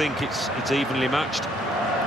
think it's it's evenly matched.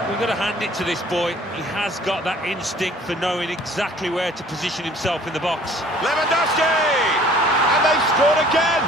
We've got to hand it to this boy. He has got that instinct for knowing exactly where to position himself in the box. Lewandowski! And they scored again!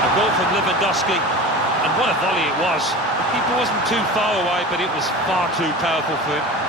A goal from Lewandowski, and what a volley it was. The keeper wasn't too far away, but it was far too powerful for him.